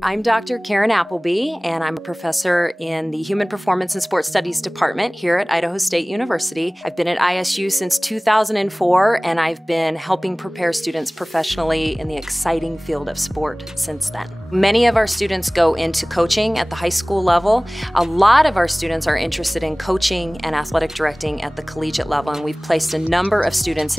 I'm Dr. Karen Appleby, and I'm a professor in the Human Performance and Sports Studies Department here at Idaho State University. I've been at ISU since 2004, and I've been helping prepare students professionally in the exciting field of sport since then. Many of our students go into coaching at the high school level. A lot of our students are interested in coaching and athletic directing at the collegiate level, and we've placed a number of students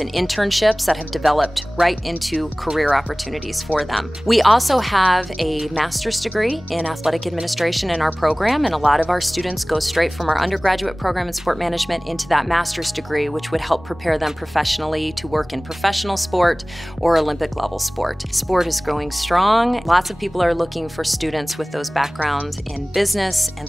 in internships that have developed right into career opportunities for them. We also have a master's degree in athletic administration in our program, and a lot of our students go straight from our undergraduate program in sport management into that master's degree, which would help prepare them professionally to work in professional sport or Olympic level sport. Sport is growing strong. Lots of people are looking for students with those backgrounds in business and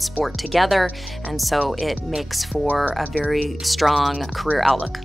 sport together, and so it makes for a very strong career outlook.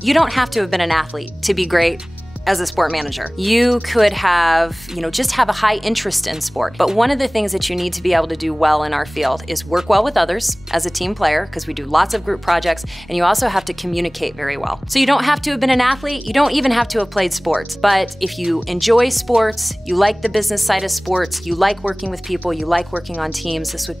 You don't have to have been an athlete to be great as a sport manager. You could have, you know, just have a high interest in sport. But one of the things that you need to be able to do well in our field is work well with others as a team player, because we do lots of group projects, and you also have to communicate very well. So you don't have to have been an athlete, you don't even have to have played sports. But if you enjoy sports, you like the business side of sports, you like working with people, you like working on teams, this would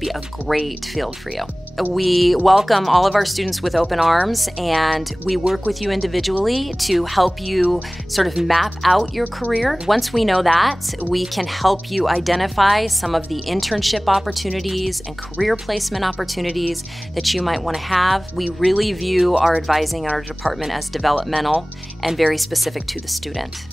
be a great field for you. We welcome all of our students with open arms and we work with you individually to help you sort of map out your career. Once we know that, we can help you identify some of the internship opportunities and career placement opportunities that you might want to have. We really view our advising in our department as developmental and very specific to the student.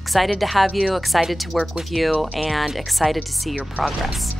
Excited to have you, excited to work with you, and excited to see your progress.